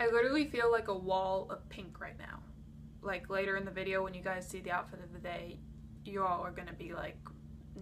I literally feel like a wall of pink right now. Like later in the video when you guys see the outfit of the day, you all are gonna be like,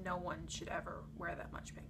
no one should ever wear that much pink.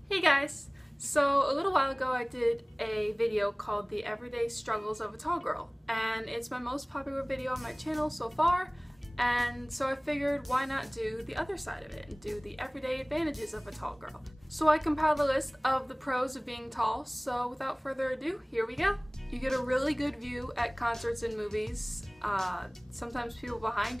Hey guys! So a little while ago I did a video called The Everyday Struggles of a Tall Girl and it's my most popular video on my channel so far and so I figured why not do the other side of it and do the everyday advantages of a tall girl. So I compiled a list of the pros of being tall, so without further ado, here we go. You get a really good view at concerts and movies. Uh, sometimes people behind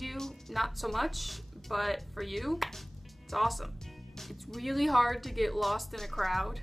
you, not so much, but for you, it's awesome. It's really hard to get lost in a crowd.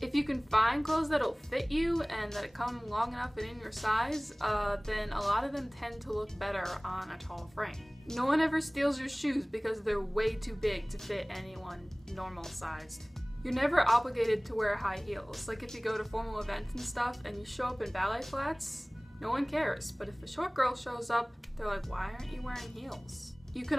If you can find clothes that'll fit you and that come long enough and in your size, uh, then a lot of them tend to look better on a tall frame. No one ever steals your shoes because they're way too big to fit anyone normal sized. You're never obligated to wear high heels. Like if you go to formal events and stuff and you show up in ballet flats, no one cares. But if a short girl shows up, they're like, why aren't you wearing heels? You can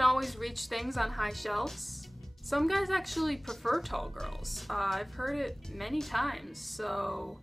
always reach things on high shelves. Some guys actually prefer tall girls. Uh, I've heard it many times, so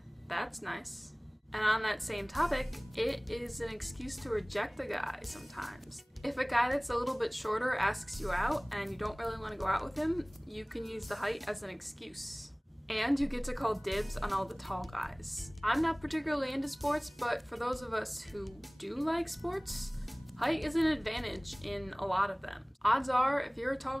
that's nice. And on that same topic, it is an excuse to reject a guy sometimes. If a guy that's a little bit shorter asks you out and you don't really want to go out with him, you can use the height as an excuse. And you get to call dibs on all the tall guys. I'm not particularly into sports, but for those of us who do like sports, Height is an advantage in a lot of them. Odds are, if you're a tall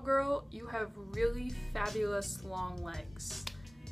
girl, you have really fabulous long legs.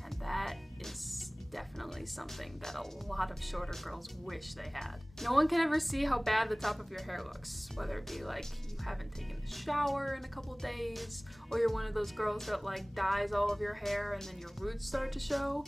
And that is definitely something that a lot of shorter girls wish they had. No one can ever see how bad the top of your hair looks, whether it be like you haven't taken a shower in a couple days, or you're one of those girls that like dyes all of your hair and then your roots start to show.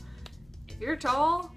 If you're tall,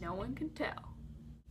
no one can tell.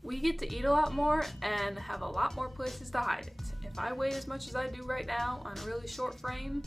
We get to eat a lot more and have a lot more places to hide it. If I weighed as much as I do right now on a really short frame,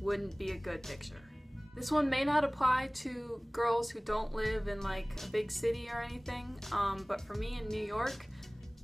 wouldn't be a good picture. This one may not apply to girls who don't live in like a big city or anything, um, but for me in New York,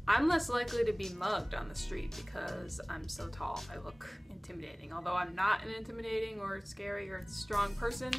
I'm less likely to be mugged on the street because I'm so tall. I look intimidating. Although I'm not an intimidating or scary or strong person,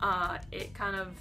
uh, it kind of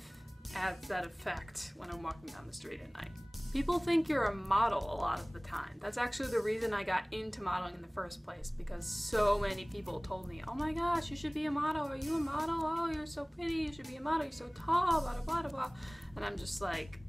adds that effect when I'm walking down the street at night. People think you're a model a lot of the time. That's actually the reason I got into modeling in the first place because so many people told me, oh my gosh, you should be a model. Are you a model? Oh, you're so pretty. You should be a model. You're so tall, blah, blah, blah, blah. And I'm just like,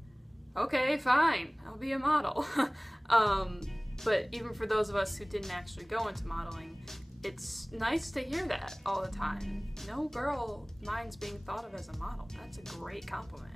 okay, fine. I'll be a model. um, but even for those of us who didn't actually go into modeling, it's nice to hear that all the time. No girl minds being thought of as a model. That's a great compliment.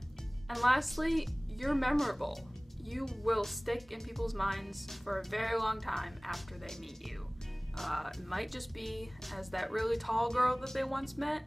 And lastly, you're memorable you will stick in people's minds for a very long time after they meet you. Uh, it might just be as that really tall girl that they once met,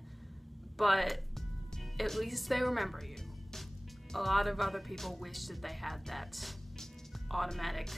but at least they remember you. A lot of other people wish that they had that automatic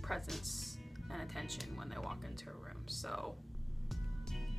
presence attention when they walk into a room, so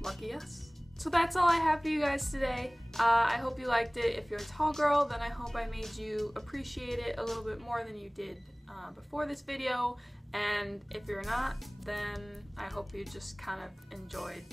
lucky us. So that's all I have for you guys today. Uh, I hope you liked it. If you're a tall girl, then I hope I made you appreciate it a little bit more than you did uh, before this video. And if you're not, then I hope you just kind of enjoyed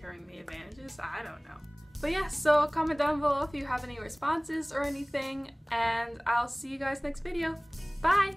hearing the advantages. I don't know. But yeah, so comment down below if you have any responses or anything, and I'll see you guys next video. Bye!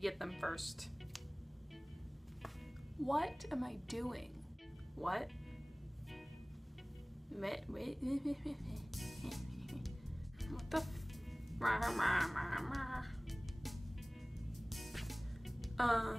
Get them first. What am I doing? What? What the Uh,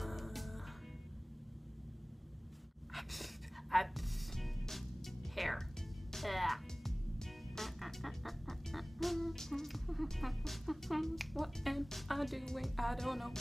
what am I doing? I don't know.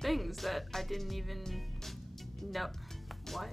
Things that I didn't even know. What?